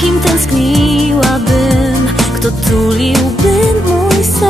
kim tęskniłabym, kto tuliłby mój sen.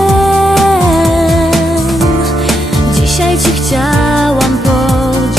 Dzisiaj ci chciałam podziękować,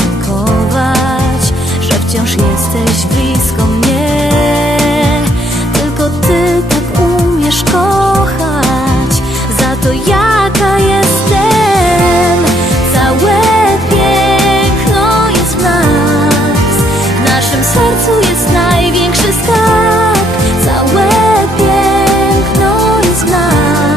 że wciąż jesteś blisko.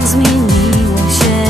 tak zmieniło się.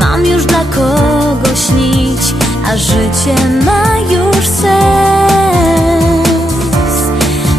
Mam już dla kogo śnić, a życie ma już sens.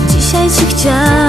Dzisiaj ci chciałam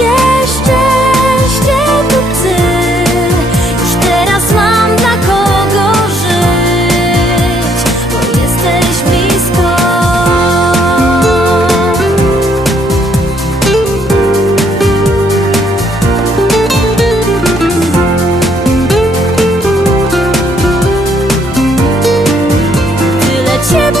ships